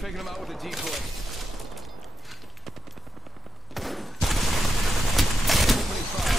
taking him out with a decoy. Fire.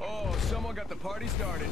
Oh, someone got the party started.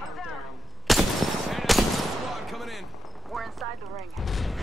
I'm down. Hey, squad coming in. We're inside the ring.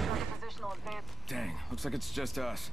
Start a positional advance. Dang, looks like it's just us.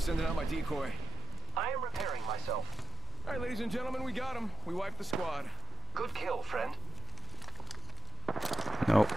Sending out my decoy. I am repairing myself. All right, ladies and gentlemen, we got him. We wiped the squad. Good kill, friend. Nope.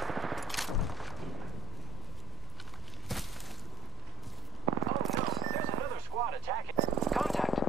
Oh no, there's another squad attacking. Contact.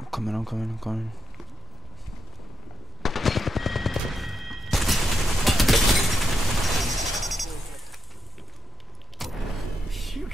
I'm coming, I'm coming, I'm coming.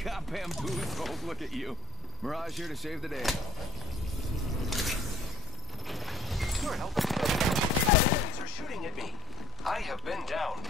Got bamboozled. Look at you. Mirage here to save the day. You're helping. Enemies are shooting at me. I have been down.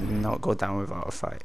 Not go down without a fight.